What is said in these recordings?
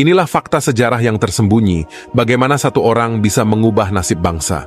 Inilah fakta sejarah yang tersembunyi, bagaimana satu orang bisa mengubah nasib bangsa.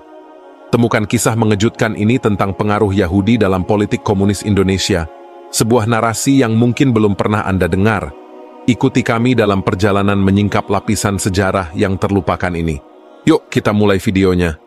Temukan kisah mengejutkan ini tentang pengaruh Yahudi dalam politik komunis Indonesia, sebuah narasi yang mungkin belum pernah Anda dengar. Ikuti kami dalam perjalanan menyingkap lapisan sejarah yang terlupakan ini. Yuk kita mulai videonya.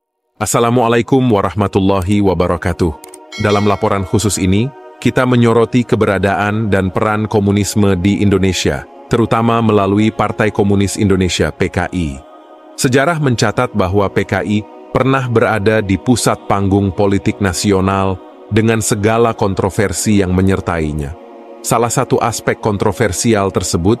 Assalamualaikum warahmatullahi wabarakatuh. Dalam laporan khusus ini, kita menyoroti keberadaan dan peran komunisme di Indonesia, terutama melalui Partai Komunis Indonesia (PKI). Sejarah mencatat bahwa PKI pernah berada di pusat panggung politik nasional dengan segala kontroversi yang menyertainya. Salah satu aspek kontroversial tersebut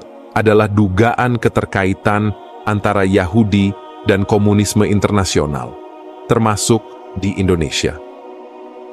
adalah dugaan keterkaitan antara Yahudi dan komunisme internasional termasuk di Indonesia.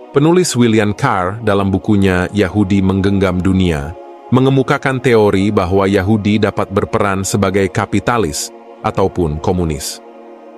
Penulis William Carr dalam bukunya Yahudi Menggenggam Dunia mengemukakan teori bahwa Yahudi dapat berperan sebagai kapitalis ataupun komunis.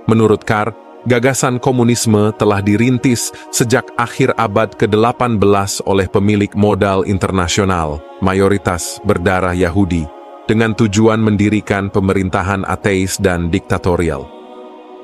Menurut Carr, gagasan komunisme telah dirintis sejak akhir abad ke-18 oleh pemilik modal internasional, mayoritas berdarah Yahudi, dengan tujuan mendirikan pemerintahan ateis dan diktatorial.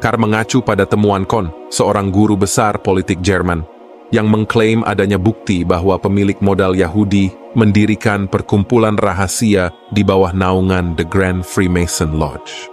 Carr mengacu pada temuan Kohn, seorang guru besar politik Jerman, yang mengklaim adanya bukti bahwa pemilik modal Yahudi mendirikan perkumpulan rahasia di bawah naungan The Grand Freemason Lodge.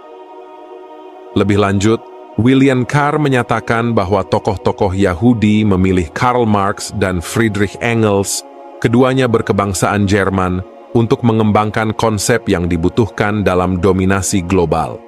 Lebih lanjut, William Carr menyatakan bahwa tokoh-tokoh Yahudi memilih Karl Marx dan Friedrich Engels, keduanya berkebangsaan Jerman, untuk mengembangkan konsep yang dibutuhkan dalam dominasi global.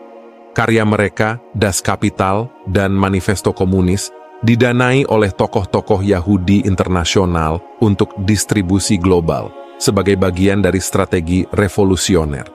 Karya mereka, Das Kapital dan Manifesto Komunis, didanai oleh tokoh-tokoh Yahudi internasional untuk distribusi global sebagai bagian dari strategi revolusioner.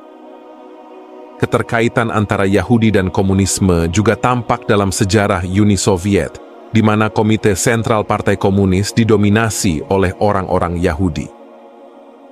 Keterkaitan antara Yahudi dan komunisme juga tampak dalam sejarah Uni Soviet, di mana Komite Sentral Partai Komunis didominasi oleh orang-orang Yahudi.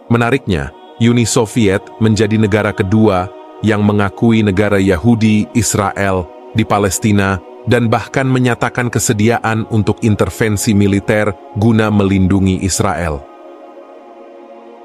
Menariknya, Uni Soviet menjadi negara kedua yang mengakui negara Yahudi Israel di Palestina dan bahkan menyatakan kesediaan untuk intervensi militer guna melindungi Israel.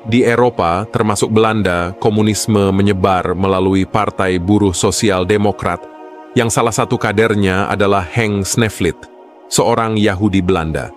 Di Eropa, termasuk Belanda, komunisme menyebar melalui Partai Buruh Sosial Demokrat, yang salah satu kadernya adalah Henk Sneflit, seorang Yahudi Belanda.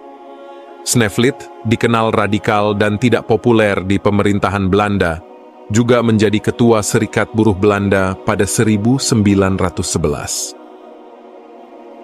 Sneflit dikenal radikal dan tidak populer di pemerintahan Belanda juga menjadi ketua Serikat Buruh Belanda pada 1911.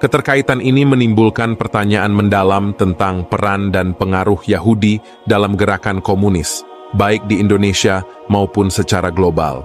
Keterkaitan ini menimbulkan pertanyaan mendalam tentang peran dan pengaruh Yahudi dalam gerakan komunis, baik di Indonesia maupun secara global.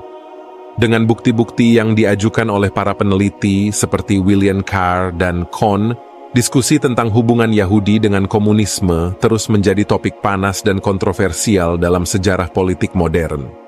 Dengan bukti-bukti yang diajukan oleh para peneliti seperti William Carr dan Kohn, diskusi tentang hubungan Yahudi dengan komunisme terus menjadi topik panas dan kontroversial dalam sejarah politik modern.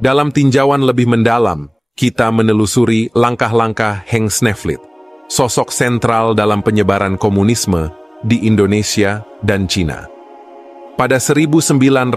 Dalam tinjauan lebih mendalam, kita menelusuri langkah-langkah Heng Sneflit, sosok sentral dalam penyebaran komunisme di Indonesia dan Cina. Pada 1913,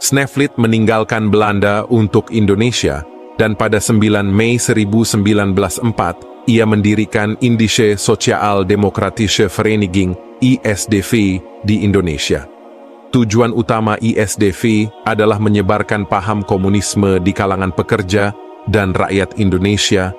Sneflit meninggalkan Belanda untuk Indonesia dan pada 9 Mei 1904 ia mendirikan Indische Sozial Demokratische Vereniging ISDV di Indonesia. Tujuan utama ISDV adalah menyebarkan paham komunisme di kalangan pekerja dan rakyat Indonesia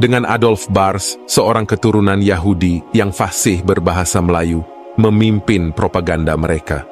dengan Adolf Bars, seorang keturunan Yahudi yang fasih berbahasa Melayu, memimpin propaganda mereka.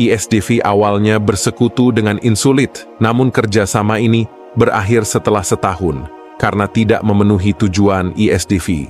ISDV awalnya bersekutu dengan Insulit, namun kerjasama ini berakhir setelah setahun karena tidak memenuhi tujuan ISDV.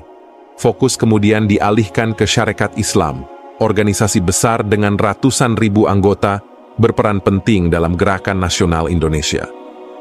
Fokus kemudian dialihkan ke syarikat Islam, organisasi besar dengan ratusan ribu anggota berperan penting dalam gerakan nasional Indonesia.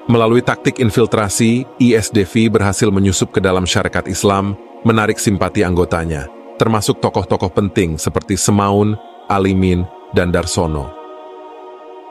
Melalui taktik infiltrasi, ISDV berhasil menyusup ke dalam syarikat Islam, menarik simpati anggotanya, termasuk tokoh-tokoh penting seperti Semaun, Alimin, dan Darsono.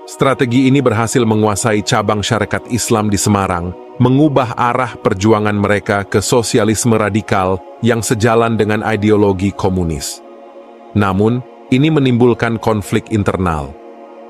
Strategi ini berhasil menguasai cabang syarikat Islam di Semarang, mengubah arah perjuangan mereka ke sosialisme radikal yang sejalan dengan ideologi komunis. Namun, ini menimbulkan konflik internal.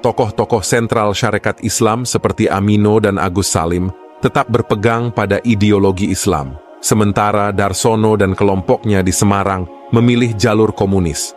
Tokoh-tokoh sentral syarikat Islam seperti Amino dan Agus Salim tetap berpegang pada ideologi Islam, sementara Darsono dan kelompoknya di Semarang memilih jalur komunis.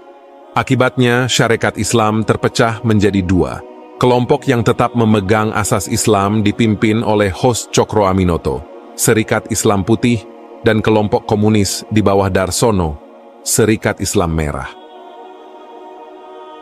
Akibatnya, syarikat Islam terpecah menjadi dua. Kelompok yang tetap memegang asas Islam dipimpin oleh host Cokro Aminoto, Serikat Islam Putih, dan kelompok komunis di bawah Darsono, Serikat Islam Merah.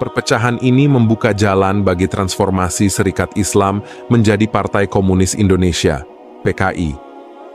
Perpecahan ini membuka jalan bagi transformasi Serikat Islam menjadi Partai Komunis Indonesia, PKI.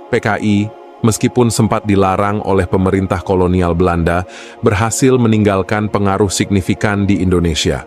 PKI meskipun sempat dilarang oleh pemerintah kolonial Belanda, berhasil meninggalkan pengaruh signifikan di Indonesia.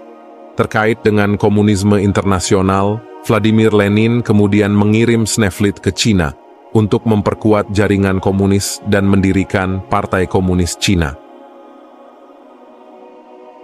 Terkait dengan komunisme internasional, Vladimir Lenin kemudian mengirim Sneflit ke Cina untuk memperkuat jaringan komunis dan mendirikan Partai Komunis Cina.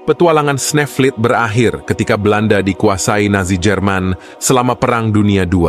Petualangan Sneflit berakhir ketika Belanda dikuasai Nazi Jerman selama Perang Dunia II.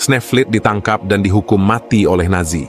Sneflit ditangkap dan dihukum mati oleh Nazi.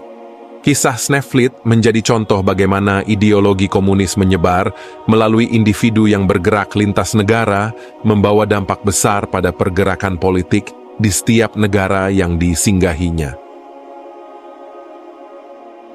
Kisah Sneflit menjadi contoh bagaimana ideologi komunis menyebar melalui individu yang bergerak lintas negara, membawa dampak besar pada pergerakan politik di setiap negara yang disinggahinya.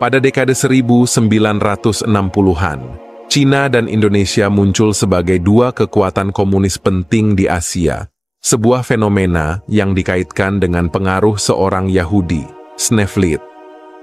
Pada dekade 1960-an, Cina dan Indonesia muncul sebagai dua kekuatan komunis penting di Asia, sebuah fenomena yang dikaitkan dengan pengaruh seorang Yahudi, Sneflit.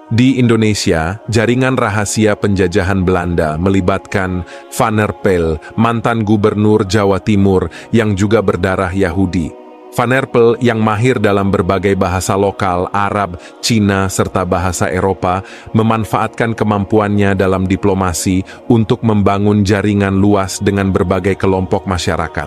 Di Indonesia, jaringan rahasia penjajahan Belanda melibatkan Van der Pel, mantan gubernur Jawa Timur yang juga berdarah Yahudi. Van der Pel yang mahir dalam berbagai bahasa lokal, Arab, Cina, serta bahasa Eropa, memanfaatkan kemampuannya dalam diplomasi untuk membangun jaringan luas dengan berbagai kelompok masyarakat.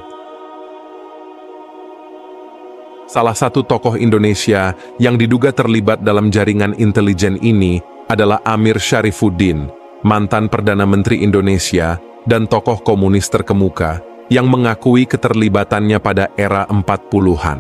Salah satu tokoh Indonesia yang diduga terlibat dalam jaringan intelijen ini adalah Amir Syarifuddin, mantan Perdana Menteri Indonesia dan tokoh komunis terkemuka yang mengakui keterlibatannya pada era 40-an.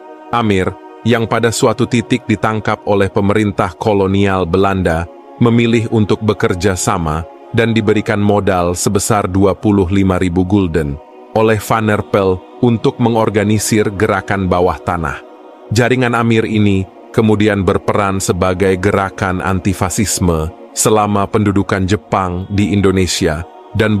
Amir, yang pada suatu titik ditangkap oleh pemerintah kolonial Belanda, memilih untuk bekerja sama dan diberikan modal sebesar 25.000 gulden oleh Van der Pel untuk mengorganisir gerakan bawah tanah. Jaringan Amir ini kemudian berperan sebagai gerakan antifasisme selama pendudukan Jepang di Indonesia dan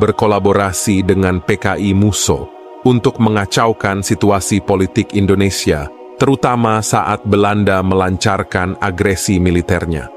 berkolaborasi dengan PKI Muso untuk mengacaukan situasi politik Indonesia, terutama saat Belanda melancarkan agresi militernya.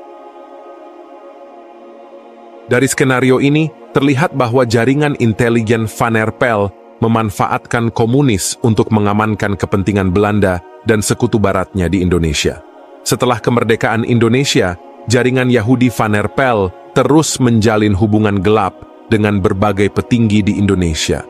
Dari skenario ini, terlihat bahwa jaringan intelijen Van der Pel memanfaatkan komunis untuk mengamankan kepentingan Belanda dan sekutu baratnya di Indonesia. Setelah kemerdekaan Indonesia, jaringan Yahudi Van der Pel terus menjalin hubungan gelap dengan berbagai petinggi di Indonesia.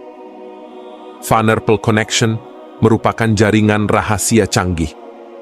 Pel Connection merupakan jaringan rahasia canggih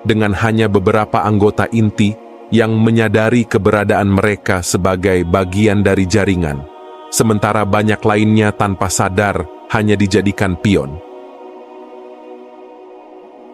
dengan hanya beberapa anggota inti yang menyadari keberadaan mereka sebagai bagian dari jaringan, sementara banyak lainnya tanpa sadar hanya dijadikan pion.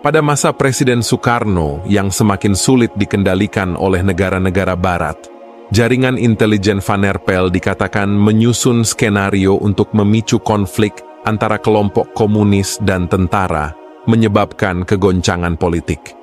Pada masa Presiden Soekarno yang semakin sulit dikendalikan oleh negara-negara barat, jaringan intelijen Van Herpel dikatakan menyusun skenario untuk memicu konflik antara kelompok komunis dan tentara, menyebabkan kegoncangan politik.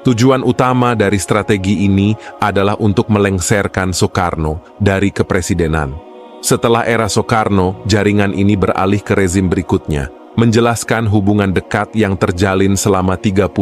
Tujuan utama dari strategi ini adalah untuk melengsarkan Soekarno dari kepresidenan. Setelah era Soekarno, jaringan ini beralih ke rezim berikutnya, menjelaskan hubungan dekat yang terjalin selama 32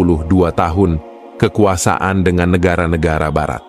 tahun kekuasaan dengan negara-negara barat.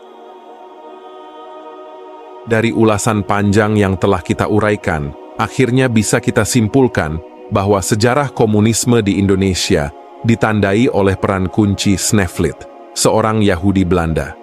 Dari ulasan panjang yang telah kita uraikan, akhirnya bisa kita simpulkan bahwa sejarah komunisme di Indonesia ditandai oleh peran kunci Sneflit, seorang Yahudi Belanda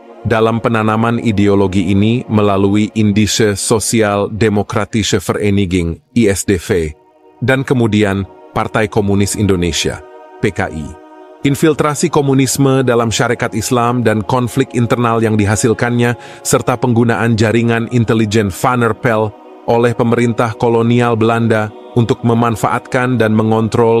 dalam penanaman ideologi ini melalui Indische Sosial Demokratische Vereniging ISDV dan kemudian Partai Komunis Indonesia PKI. Infiltrasi komunisme dalam syarikat Islam dan konflik internal yang dihasilkannya serta penggunaan jaringan intelijen Van der Pel oleh pemerintah kolonial Belanda untuk memanfaatkan dan mengontrol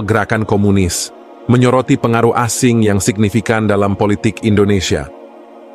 gerakan komunis, menyoroti pengaruh asing yang signifikan dalam politik Indonesia.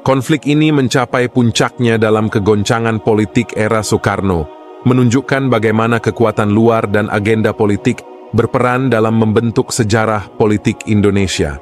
Konflik ini mencapai puncaknya dalam kegoncangan politik era Soekarno, menunjukkan bagaimana kekuatan luar dan agenda politik berperan dalam membentuk sejarah politik Indonesia.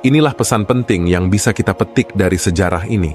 Inilah pesan penting yang bisa kita petik dari sejarah ini.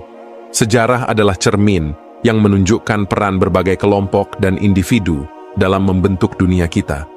Sejarah adalah cermin yang menunjukkan peran berbagai kelompok dan individu dalam membentuk dunia kita.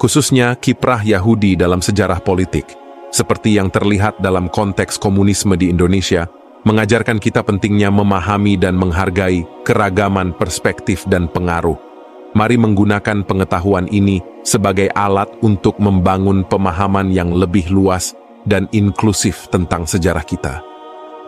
Khususnya kiprah Yahudi dalam sejarah politik, seperti yang terlihat dalam konteks komunisme di Indonesia, mengajarkan kita pentingnya memahami dan menghargai keragaman perspektif dan pengaruh. Mari menggunakan pengetahuan ini sebagai alat untuk membangun pemahaman yang lebih luas dan inklusif tentang sejarah kita.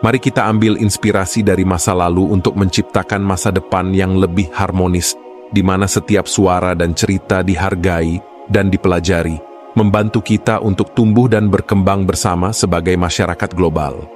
Mari kita ambil inspirasi dari masa lalu untuk menciptakan masa depan yang lebih harmonis, di mana setiap suara dan cerita dihargai dan dipelajari, membantu kita untuk tumbuh dan berkembang bersama sebagai masyarakat global.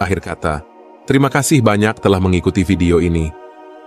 Akhir kata, terima kasih banyak telah mengikuti video ini.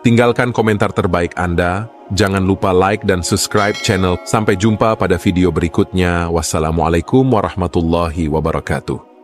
Tinggalkan komentar terbaik Anda, jangan lupa like dan subscribe channel. Sampai jumpa pada video berikutnya. Wassalamualaikum warahmatullahi wabarakatuh.